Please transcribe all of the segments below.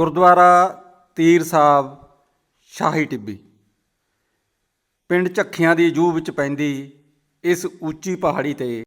ਗੁਰਦੁਆਰਾ ਤੀਰ ਸਾਹਿਬ, ਸ਼ਾਹੀ ਟਿੱਬੀ। ਪਿੰਡ ਝੱਖੀਆਂ ਦੀ ਜੂਹ ਵਿੱਚ ਪੈਂਦੀ ਇਸ ਉੱਚੀ ਪਹਾੜੀ ਤੇ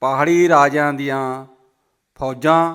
ਪਹਾੜੀ ਰਾਜਿਆਂ ਦੀਆਂ ਫੌਜਾਂ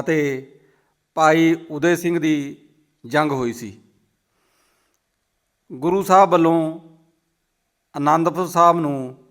ਅਤੇ ਭਾਈ ਉਦੇ ਸਿੰਘ ਦੀ ਜੰਗ ਹੋਈ ਸੀ। ਗੁਰੂ ਸਾਹਿਬ ਵੱਲੋਂ ਆਨੰਦਪੁਰ ਸਾਹਿਬ ਨੂੰ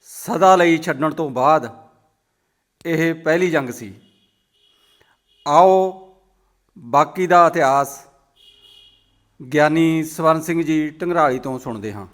ਸਦਾ ਲਈ ਛੱਡਣ ਤੋਂ ਬਾਅਦ ਇਹ ਪਹਿਲੀ ਜੰਗ ਸੀ। ਆਓ ਬਾਕੀ ਦਾ ਇਤਿਹਾਸ ਗਿਆਨੀ ਸਵਰਨ ਸਿੰਘ ਜੀ ਢੰਗਰਾਲੀ ਤੋਂ ਸੁਣਦੇ ਹਾਂ।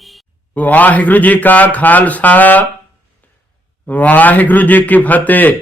ਵਾਹਿਗੁਰੂ ਜੀ ਕਾ ਖਾਲਸਾ, ਵਾਹਿਗੁਰੂ ਜੀ ਕੀ ਫਤਿਹ।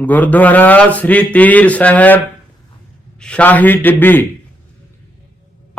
ਗੁਰਦੁਆਰਾ ਸ੍ਰੀ ਤੀਰ ਸਾਹਿਬ, ਸ਼ਾਹੀ ਟਿੱਬੀ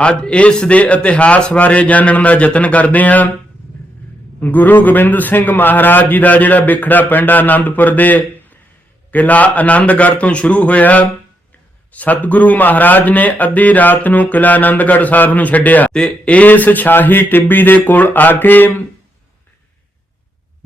ਅੱਜ ਇਸ ਦੇ ਇਤਿਹਾਸ ਬਾਰੇ ਜਾਣਨ ਦਾ ਯਤਨ ਕਰਦੇ ਹਾਂ। ਗੁਰੂ ਗੋਬਿੰਦ ਸਿੰਘ ਮਹਾਰਾਜ ਜੀ ਦਾ ਜਿਹੜਾ ਵਿਖੜਾ ਪਿੰਡ ਆ ਆਨੰਦਪੁਰ ਦੇ ਕਿਲਾ ਆਨੰਦਗੜ੍ਹ ਤੋਂ ਸ਼ੁਰੂ ਹੋਇਆ। ਸਤਿਗੁਰੂ ਮਹਾਰਾਜ ਨੇ ਅੱਧੀ ਰਾਤ ਨੂੰ ਕਿਲਾ ਆਨੰਦਗੜ੍ਹ ਸਾਹਿਬ ਨੂੰ ਛੱਡਿਆ ਤੇ ਇਸ ਸ਼ਾਹੀ ਟਿੱਬੀ ਦੇ ਕੋਲ ਆ ਕੇ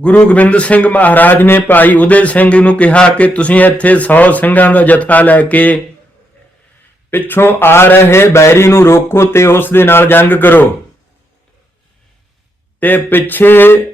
ਗੁਰੂ ਗੋਬਿੰਦ ਸਿੰਘ ਮਹਾਰਾਜ ਨੇ ਭਾਈ ਉਦੇ ਸਿੰਘ ਨੂੰ ਕਿਹਾ ਕਿ ਤੁਸੀਂ ਇੱਥੇ 100 ਸਿੰਘਾਂ ਦਾ ਜਥਾ ਲੈ ਕੇ ਪਿੱਛੋਂ ਆ ਰਹੇ ਬੈਰੀ ਨੂੰ ਰੋਕੋ ਤੇ ਉਸ ਦੇ ਨਾਲ ਜੰਗ ਕਰੋ। ਤੇ ਪਿੱਛੇ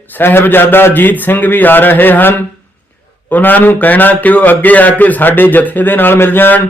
ਸਹਿਬਜ਼ਾਦਾ ਜੀਤ ਸਿੰਘ ਵੀ ਆ ਰਹੇ ਹਨ। ਉਹਨਾਂ ਨੂੰ ਕਹਿਣਾ ਕਿ ਉਹ ਅੱਗੇ ਆ ਕੇ ਸਾਡੇ ਜਥੇ ਦੇ ਨਾਲ ਮਿਲ ਜਾਣ।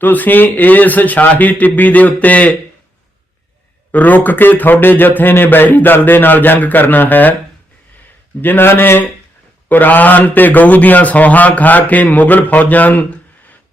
ਤੁਸੀਂ ਇਸ ਸ਼ਾਹੀ ਟਿੱਬੀ ਦੇ ਉੱਤੇ ਰੁਕ ਕੇ ਤੁਹਾਡੇ ਜਥੇ ਨੇ ਬੈਰੀ ਦਲ ਦੇ ਨਾਲ ਜੰਗ ਕਰਨਾ ਹੈ। ਜਿਨ੍ਹਾਂ ਨੇ ਕੁਰਾਨ ਤੇ ਗਊ ਦੀਆਂ ਸੌਹਾਂ ਖਾ ਕੇ ਮੁਗਲ ਫੌਜਾਂ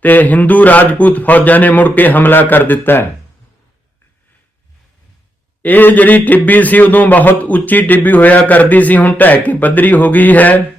ਤੇ ਹਿੰਦੂ ਰਾਜਪੂਤ ਫੌਜਾਂ ਨੇ ਮੁੜ ਕੇ ਹਮਲਾ ਕਰ ਦਿੱਤਾ ਹੈ। ਇਹ ਜਿਹੜੀ ਟਿੱਬੀ ਸੀ, ਉਦੋਂ ਬਹੁਤ ਉੱਚੀ ਟਿੱਬੀ ਹੋਇਆ ਕਰਦੀ ਸੀ, ਹੁਣ ਢਹਿ ਕੇ ਪੱਧਰੀ ਹੋ ਗਈ ਹੈ।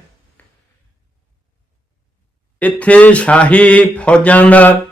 ਇੱਥੇ ਸ਼ਾਹੀ ਫੌਜਾਂ ਦਾ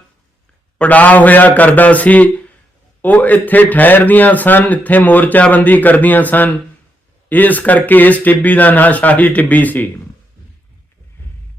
ਪੜਾਅ ਹੋਇਆ ਕਰਦਾ ਸੀ। ਉਹ ਇੱਥੇ ਠਹਿਰਦੀਆਂ ਸਨ, ਇੱਥੇ ਮੋਰਚਾਬੰਦੀ ਕਰਦੀਆਂ ਸਨ। ਇਸ ਕਰਕੇ ਇਸ ਟਿੱਬੀ ਦਾ ਨਾਂ ਸ਼ਾਹੀ ਟਿੱਬੀ ਸੀ।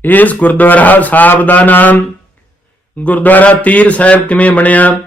ਇਸ ਗੁਰਦੁਆਰਾ ਸਾਹਿਬ ਦਾ ਨਾਮ ਗੁਰਦੁਆਰਾ ਤੀਰ ਸਾਹਿਬ ਕਿਵੇਂ ਬਣਿਆ,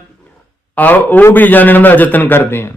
ਆਓ ਉਹ ਵੀ ਜਾਣਨ ਦਾ ਯਤਨ ਕਰਦੇ ਹਾਂ।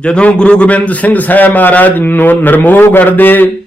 ਜਦੋਂ ਗੁਰੂ ਗੋਬਿੰਦ ਸਿੰਘ ਸਾਹਿਬ ਮਹਾਰਾਜ ਨੋ- ਨਰਮੋਹਗੜ੍ਹ ਦੇ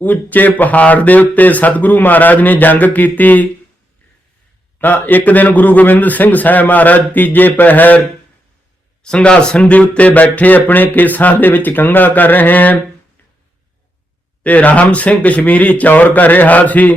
ਉੱਚੇ ਪਹਾੜ ਦੇ ਉੱਤੇ ਸਤਿਗੁਰੂ ਮਹਾਰਾਜ ਨੇ ਜੰਗ ਕੀਤੀ, ਤਾਂ ਇੱਕ ਦਿਨ ਗੁਰੂ ਗੋਬਿੰਦ ਸਿੰਘ ਸਾਹਿਬ ਮਹਾਰਾਜ ਤੀਜੇ ਪਹਿਰ ਸੰਘਾਸਨ ਦੇ ਉੱਤੇ ਬੈਠੇ ਆਪਣੇ ਕੇਸਾਂ ਦੇ ਵਿੱਚ ਕੰਗਾ ਕਰ ਰਹੇ ਹਨ ਤੇ ਰਾਮ ਸਿੰਘ ਕਸ਼ਮੀਰੀ ਚੌਰ ਕਰ ਰਿਹਾ ਸੀ।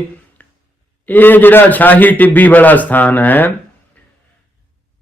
ਇਹ ਜਿਹੜਾ ਸ਼ਾਹੀ ਟਿੱਬੀ ਵਾਲਾ ਸਥਾਨ ਹੈ,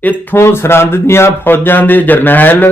ਇੱਥੋਂ ਸਰੰਦ ਦੀਆਂ ਫੌਜਾਂ ਦੇ ਜਰਨੈਲ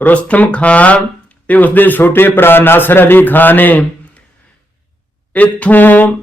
ਰੁਸਤਮ ਖਾਨ ਤੇ ਉਸਦੇ ਛੋਟੇ ਭਰਾ ਨਾਸਰ ਅਲੀ ਖਾਨ ਨੇ ਇੱਥੋਂ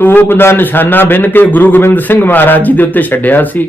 ਤੋਪ ਦਾ ਨਿਸ਼ਾਨਾ ਬਿੰਨ ਕੇ ਗੁਰੂ ਗੋਬਿੰਦ ਸਿੰਘ ਮਹਾਰਾਜ ਜੀ ਦੇ ਉੱਤੇ ਛੱਡਿਆ ਸੀ।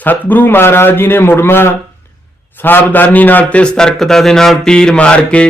ਸਤਿਗੁਰੂ ਮਹਾਰਾਜ ਜੀ ਨੇ ਮੁੜਮਾ ਸਾਵਧਾਨੀ ਨਾਲ ਤੇ ਸਤਰਕਤਾ ਦੇ ਨਾਲ ਤੀਰ ਮਾਰ ਕੇ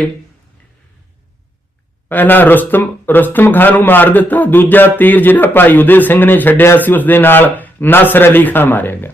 ਪਹਿਲਾਂ ਰੁਸਤਮ ਰੁਸਤਮ ਖਾਨ ਨੂੰ ਮਾਰ ਦਿੱਤਾ, ਦੂਜਾ ਤੀਰ ਜਿਹੜਾ ਭਾਈ ਉਦੇ ਸਿੰਘ ਨੇ ਛੱਡਿਆ ਸੀ ਉਸ ਦੇ ਨਾਲ ਨਾਸਰ ਅਲੀ ਖਾਨ ਮਾਰਿਆ ਗਿਆ।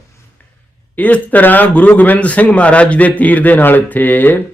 ਇਸ ਤਰ੍ਹਾਂ ਗੁਰੂ ਗੋਬਿੰਦ ਸਿੰਘ ਮਹਾਰਾਜ ਜੀ ਦੇ ਤੀਰ ਦੇ ਨਾਲ ਇੱਥੇ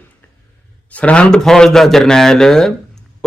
ਸਰਹੰਦ ਫੌਜ ਦਾ ਜਰਨੈਲ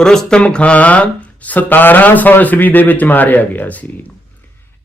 ਰੁਸਤਮ ਖਾਨ 1700 ਈਸਵੀ ਦੇ ਵਿੱਚ ਮਾਰਿਆ ਗਿਆ ਸੀ।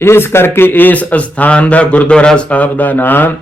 ਇਸ ਕਰਕੇ ਇਸ ਅਸਥਾਨ ਦਾ ਗੁਰਦੁਆਰਾ ਸਾਹਿਬ ਦਾ ਨਾਮ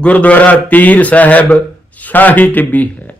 ਗੁਰਦੁਆਰਾ ਤੀਰ ਸਾਹਿਬ ਸ਼ਾਹੀ ਟਿੱਬੀ ਹੈ।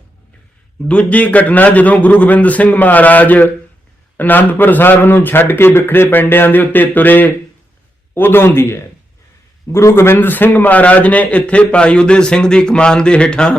ਦੂਜੀ ਘਟਨਾ ਜਦੋਂ ਗੁਰੂ ਗੋਬਿੰਦ ਸਿੰਘ ਮਹਾਰਾਜ ਅਨੰਦਪੁਰ ਸਾਹਿਬ ਨੂੰ ਛੱਡ ਕੇ ਵਿਖੜੇ ਪਿੰਡਿਆਂ ਦੇ ਉੱਤੇ ਤੁਰੇ, ਉਦੋਂ ਦੀ ਹੈ। ਗੁਰੂ ਗੋਬਿੰਦ ਸਿੰਘ ਮਹਾਰਾਜ ਨੇ ਇੱਥੇ ਭਾਈ ਉਦੇ ਸਿੰਘ ਦੀ ਕਮਾਨ ਦੇ ਹੇਠਾਂ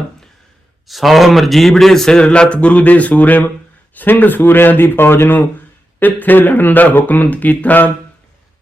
ਸੌ ਮਰਜੀਬੜੇ ਸਿਰ ਲੱਤ ਗੁਰੂ ਦੇ ਸੂਰੇ, ਸਿੰਘ ਸੂਰਿਆਂ ਦੀ ਫੌਜ ਨੂੰ ਇੱਥੇ ਲੜਨ ਦਾ ਹੁਕਮ ਕੀਤਾ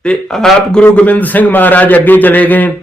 ਤੇ ਆਪ ਗੁਰੂ ਗੋਬਿੰਦ ਸਿੰਘ ਮਹਾਰਾਜ ਅੱਗੇ ਚਲੇ ਗਏ।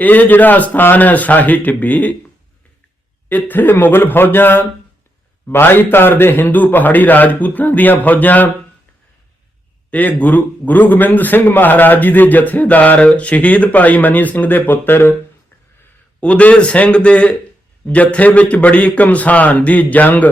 ਇਹ ਜਿਹੜਾ ਸਥਾਨ ਹੈ ਸ਼ਾਹੀ ਟਿੱਬੀ, ਇੱਥੇ ਮੁਗਲ ਫੌਜਾਂ 22 ਤਾਰ ਦੇ ਹਿੰਦੂ ਪਹਾੜੀ ਰਾਜਪੂਤਾਂ ਦੀਆਂ ਫੌਜਾਂ ਤੇ ਗੁਰੂ ਗੁਰੂ ਗੋਬਿੰਦ ਸਿੰਘ ਮਹਾਰਾਜ ਜੀ ਦੇ ਜਥੇਦਾਰ ਸ਼ਹੀਦ ਭਾਈ ਮਨੀ ਸਿੰਘ ਦੇ ਪੁੱਤਰ ਉਦੇ ਸਿੰਘ ਦੇ ਜਥੇ ਵਿੱਚ ਬੜੀ ਕਮਸਾਨ ਦੀ ਜੰਗ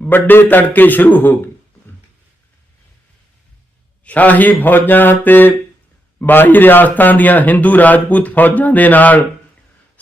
ਵੱਡੇ ਤੜਕੇ ਸ਼ੁਰੂ ਹੋ ਗਈ। ਸ਼ਾਹੀ ਫੌਜਾਂ ਤੇ ਬਾਈ ਰਿਆਸਤਾਂ ਦੀਆਂ ਹਿੰਦੂ ਰਾਜਪੂਤ ਫੌਜਾਂ ਦੇ ਨਾਲ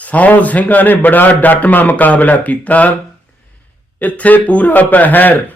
100 ਸਿੰਘਾਂ ਨੇ ਬੜਾ ਡਟਮਾ ਮੁਕਾਬਲਾ ਕੀਤਾ। ਇੱਥੇ ਪੂਰਾ ਪਹਿਰ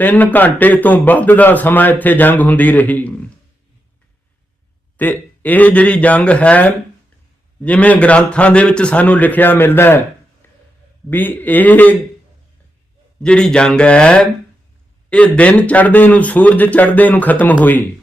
3 ਘੰਟੇ ਤੋਂ ਵੱਧ ਦਾ ਸਮਾਂ ਇੱਥੇ ਜੰਗ ਹੁੰਦੀ ਰਹੀ। ਤੇ ਇਹ ਜਿਹੜੀ ਜੰਗ ਹੈ ਜਿਵੇਂ ਗ੍ਰੰਥਾਂ ਦੇ ਵਿੱਚ ਸਾਨੂੰ ਲਿਖਿਆ ਮਿਲਦਾ ਹੈ ਵੀ ਇਹ ਜਿਹੜੀ ਜੰਗ ਹੈ, ਇਹ ਦਿਨ ਚੜ੍ਹਦੇ ਨੂੰ, ਸੂਰਜ ਚੜ੍ਹਦੇ ਨੂੰ ਖਤਮ ਹੋਈ।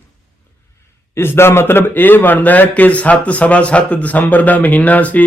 ਇਸ ਦਾ ਮਤਲਬ ਇਹ ਬਣਦਾ ਹੈ ਕਿ 7 ਸਵਾ 7 ਦਸੰਬਰ ਦਾ ਮਹੀਨਾ ਸੀ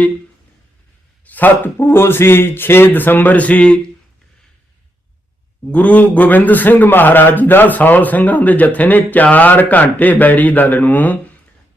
7 ਪੋ ਸੀ 6 ਦਸੰਬਰ ਸੀ। ਗੁਰੂ ਗੋਬਿੰਦ ਸਿੰਘ ਮਹਾਰਾਜ ਜੀ ਦਾ 100 ਸਿੰਘਾਂ ਦੇ ਜਥੇ ਨੇ 4 ਘੰਟੇ ਬੈਰੀ ਦਲ ਨੂੰ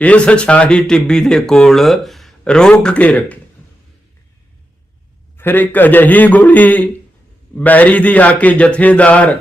ਇਸ ਸ਼ਾਹੀ ਟਿੱਬੀ ਦੇ ਕੋਲ ਰੋਕ ਕੇ ਰੱਖੀ। ਫਿਰ ਇੱਕ ਅਜਿਹੀ ਗੋਲੀ ਬੈਰੀ ਦੀ ਆ ਕੇ ਜਥੇਦਾਰ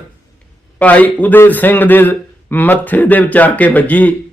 ਭਾਈ ਉਦੇ ਸਿੰਘ ਦੇ ਮੱਥੇ ਦੇ ਵਿੱਚ ਆ ਕੇ ਵੱਜੀ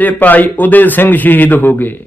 ਤੇ ਭਾਈ ਉਦੇ ਸਿੰਘ ਸ਼ਹੀਦ ਹੋ ਗਏ,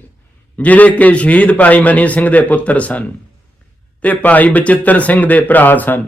ਜਿਹੜੇ ਕਿ ਸ਼ਹੀਦ ਭਾਈ ਮਨੀ ਸਿੰਘ ਦੇ ਪੁੱਤਰ ਸਨ ਤੇ ਭਾਈ ਬਚਿੱਤਰ ਸਿੰਘ ਦੇ ਭਰਾ ਸਨ।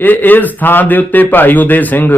ਇਹ ਇਸ ਥਾਂ ਦੇ ਉੱਤੇ ਭਾਈ ਉਦੇ ਸਿੰਘ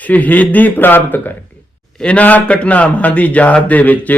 ਸ਼ਹੀਦੀ ਪ੍ਰਾਪਤ ਕਰਕੇ। ਇਹਨਾਂ ਘਟਨਾਵਾਂ ਦੀ ਯਾਦ ਦੇ ਵਿੱਚ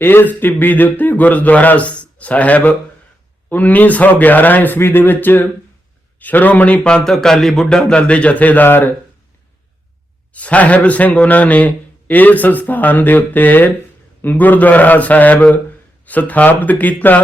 ਇਸ ਟਿੱਬੀ ਦੇ ਉੱਤੇ ਗੁਰਦੁਆਰਾ ਸ- ਸਾਹਿਬ 1911 ਈਸਵੀ ਦੇ ਵਿੱਚ ਸ਼੍ਰੋਮਣੀ ਪੰਥ ਅਕਾਲੀ ਬੁੱਢਾ ਦਲ ਦੇ ਜਥੇਦਾਰ ਸਾਹਿਬ ਸਿੰਘ ਉਹਨਾਂ ਨੇ ਇਸ ਸਥਾਨ ਦੇ ਉੱਤੇ ਗੁਰਦੁਆਰਾ ਸਾਹਿਬ ਸਥਾਪਿਤ ਕੀਤਾ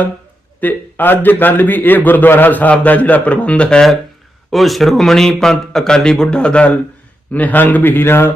ਤੇ ਅੱਜ ਕੱਲ ਵੀ ਇਹ ਗੁਰਦੁਆਰਾ ਸਾਹਿਬ ਦਾ ਜਿਹੜਾ ਪ੍ਰਬੰਧ ਹੈ, ਉਹ ਸ਼੍ਰੋਮਣੀ ਪੰਥ ਅਕਾਲੀ ਬੁੱਢਾ ਦਲ ਨਿਹੰਗ ਬਹੀਰਾਂ,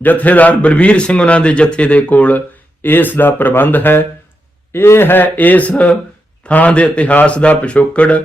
ਜਥੇਦਾਰ ਬਲਵੀਰ ਸਿੰਘ ਉਹਨਾਂ ਦੇ ਜਥੇ ਦੇ ਕੋਲ ਇਸ ਦਾ ਪ੍ਰਬੰਧ ਹੈ। ਇਹ ਹੈ ਇਸ ਥਾਂ ਦੇ ਇਤਿਹਾਸ ਦਾ ਪਿਛੋਕੜ।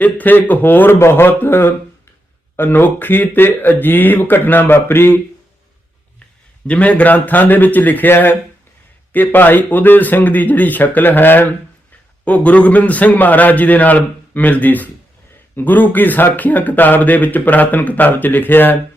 ਇੱਥੇ ਇੱਕ ਹੋਰ ਬਹੁਤ ਅਨੋਖੀ ਤੇ ਅਜੀਬ ਘਟਨਾ ਵਾਪਰੀ, ਜਿਵੇਂ ਗ੍ਰੰਥਾਂ ਦੇ ਵਿੱਚ ਲਿਖਿਆ ਹੈ ਕਿ ਭਾਈ ਉਦੇ ਸਿੰਘ ਦੀ ਜਿਹੜੀ ਸ਼ਕਲ ਹੈ, ਉਹ ਗੁਰੂ ਗੋਬਿੰਦ ਸਿੰਘ ਮਹਾਰਾਜ ਜੀ ਦੇ ਨਾਲ ਮਿਲਦੀ ਸੀ। ਗੁਰੂ ਕੀ ਸਾਖੀਆਂ ਕਿਤਾਬ ਦੇ ਵਿੱਚ ਪ੍ਰਾਤਨ ਕਿਤਾਬ 'ਚ ਲਿਖਿਆ ਹੈ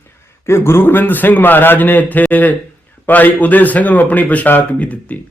ਕਿ ਗੁਰੂ ਗੋਬਿੰਦ ਸਿੰਘ ਮਹਾਰਾਜ ਨੇ ਇੱਥੇ ਭਾਈ ਉਦੇ ਸਿੰਘ ਨੂੰ ਆਪਣੀ ਪੋਸ਼ਾਕ ਵੀ ਦਿੱਤੀ।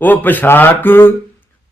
ਉਹ ਪੋਸ਼ਾਕ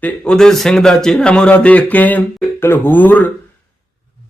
ਤੇ ਉਦੇ ਸਿੰਘ ਦਾ ਚਿਹਰਾ ਮੋਰਾ ਦੇਖ ਕੇ ਕਲਹੂਰ,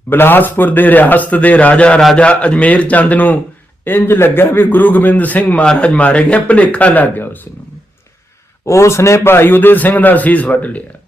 ਬਿਲਾਸਪੁਰ ਦੇ ਰਿਆਸਤ ਦੇ ਰਾਜਾ ਰਾਜਾ ਅਜਮੇਰ ਚੰਦ ਨੂੰ ਇੰਜ ਲੱਗਾ ਵੀ ਗੁਰੂ ਗੋਬਿੰਦ ਸਿੰਘ ਮਹਾਰਾਜ ਮਾਰੇ ਗਏ, ਭੁਲੇਖਾ ਲੱਗ ਗਿਆ ਉਸ ਨੂੰ। ਉਸ ਨੇ ਭਾਈ ਉਦੇ ਸਿੰਘ ਦਾ ਸੀਸ ਵੱਟ ਲਿਆ।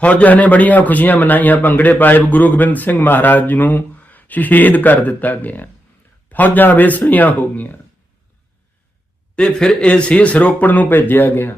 ਫੌਜਾਂ ਨੇ ਬੜੀਆਂ ਖੁਸ਼ੀਆਂ ਮਨਾਈਆਂ, ਭੰਗੜੇ ਪਾਏ, ਗੁਰੂ ਗੋਬਿੰਦ ਸਿੰਘ ਮਹਾਰਾਜ ਨੂੰ ਸ਼ਹੀਦ ਕਰ ਦਿੱਤਾ ਗਿਆ। ਫੌਜਾਂ ਵੇਸਲੀਆਂ ਹੋ ਗਈਆਂ। ਤੇ ਫਿਰ ਇਹ ਸੀਸ ਰੋਪੜ ਨੂੰ ਭੇਜਿਆ ਗਿਆ।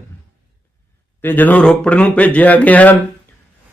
ਤੇ ਜਦੋਂ ਰੋਪੜ ਨੂੰ ਭੇਜਿਆ ਗਿਆ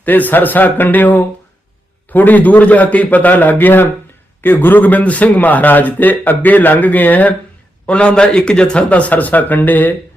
ਤੇ ਸਰਸਾ ਕੰਡਿਓ ਥੋੜੀ ਦੂਰ ਜਾ ਕੇ ਪਤਾ ਲੱਗ ਗਿਆ ਕਿ ਗੁਰੂ ਗੋਬਿੰਦ ਸਿੰਘ ਮਹਾਰਾਜ ਤੇ ਅੱਗੇ ਲੰਘ ਗਏ ਹੈ। ਉਹਨਾਂ ਦਾ ਇੱਕ ਜਥਾ ਤਾਂ ਸਰਸਾ ਕੰਡੇ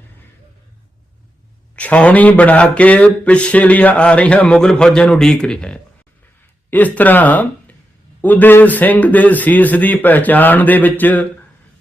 ਛਾਉਣੀ ਬਣਾ ਕੇ ਪਿੱਛੇ ਲਈ ਆ ਰਹੀਆਂ ਮੁਗਲ ਫੌਜਾਂ ਨੂੰ ਢੀਕ ਰਿਹਾ ਹੈ। ਇਸ ਤਰ੍ਹਾਂ ਉਦੇ ਸਿੰਘ ਦੇ ਸੀਸ ਦੀ ਪਹਿਚਾਣ ਦੇ ਵਿੱਚ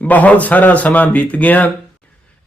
ਬਹੁਤ ਸਾਰਾ ਸਮਾਂ ਬੀਤ ਗਿਆ।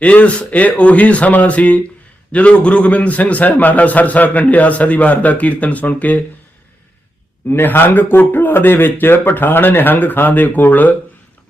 ਇਸ, ਇਹ ਉਹੀ ਸਮਾਂ ਸੀ ਜਦੋਂ ਗੁਰੂ ਗੋਬਿੰਦ ਸਿੰਘ ਸਾਹਿਬ ਮਹਾਰਾਜ ਸਰਸਾ ਕੰਡੇ ਆਸਾ ਵਾਰ ਦਾ ਕੀਰਤਨ ਸੁਣ ਕੇ ਨਿਹੰਗ ਕੋਟਲਾ ਦੇ ਵਿੱਚ, ਪਠਾਨ ਨਿਹੰਗ ਖਾਂ ਦੇ ਕੋਲ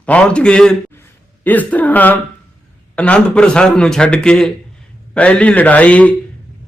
ਪਹੁੰਚ ਗਏ। ਇਸ ਤਰ੍ਹਾਂ ਅਨੰਦਪੁਰ ਸਾਹਿਬ ਨੂੰ ਛੱਡ ਕੇ ਪਹਿਲੀ ਲੜਾਈ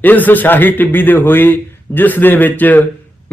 ਇਸ ਸ਼ਾਹੀ ਟਿੱਬੀ ਦੇ ਹੋਈ, ਜਿਸ ਦੇ ਵਿੱਚ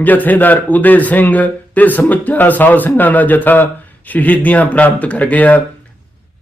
ਜਥੇਦਾਰ ਉਦੇ ਸਿੰਘ ਤੇ ਸਮੁੱਚਾ ਸੌ ਸਿੰਘਾਂ ਦਾ ਜਥਾ ਸ਼ਹੀਦੀਆਂ ਪ੍ਰਾਪਤ ਕਰ ਗਿਆ।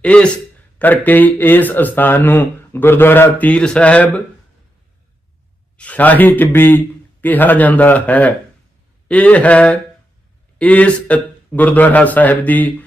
ਇਸ ਕਰਕੇ ਇਸ ਸਥਾਨ ਨੂੰ ਗੁਰਦੁਆਰਾ ਤੀਰ ਸਾਹਿਬ ਸ਼ਾਹੀ ਟਿੱਬੀ ਕਿਹਾ ਜਾਂਦਾ ਹੈ। ਇਹ ਹੈ ਇਸ ਗੁਰਦੁਆਰਾ ਸਾਹਿਬ ਦੀ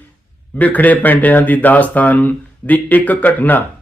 ਵਿਖੜੇ ਪਿੰਡਿਆਂ ਦੀ ਦਾਸਤਾਨ ਦੀ ਇੱਕ ਘਟਨਾ।